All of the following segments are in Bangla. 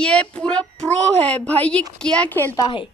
ये पूरा प्रो है भाई ये क्या खेलता है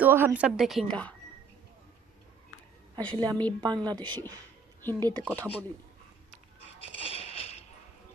तो हम सब देखेंगे আসলে আমি বাংলাদেশি হিন্দিতে কথা বলি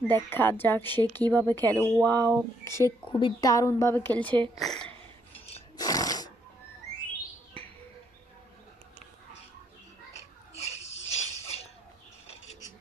দেখা যাক সে কিভাবে খেলে ওয়াও সে খুবই দারুণভাবে খেলছে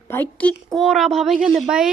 ভাই কি করা ভাবে গেলে ভাই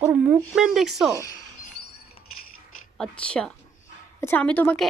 ওর মুভমেন্ট দেখছো আচ্ছা। আচ্ছা আমি তোমাকে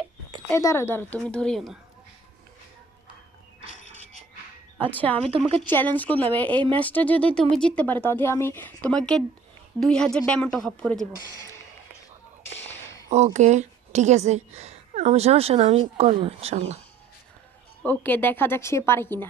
এ দাঁড়া দাঁড়া তুমি ধরিও না। আচ্ছা আমি তোমাকে চ্যালেঞ্জ করলাম। এই ম্যাচটা যদি তুমি জিততে পারো তাহলে আমি তোমাকে দুই হাজার ডায়মন্ড টপ আপ করে দিব। ওকে ঠিক আছে। আমার সমস্যা না আমি করব ইনশাল্লাহ ওকে দেখা যাক সে পারে কি না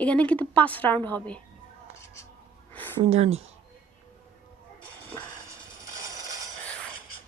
এখানে কিন্তু পাঁচ রাউন্ড হবে। আমি জানি।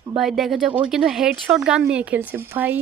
ভাই দেখা যাক ওই কিন্তু হেডশট গান নিয়ে খেলছে। ভাই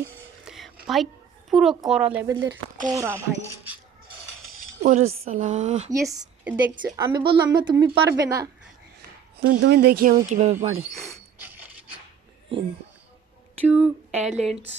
ভাই পুরো করা লেভেলের করা ভাই। ওরে সালা। ইয়েস দেখছ। আমি বললাম না তুমি পারবে না। তুমি তুমি দেখি আমি কীভাবে পারি। টু এলেন্টস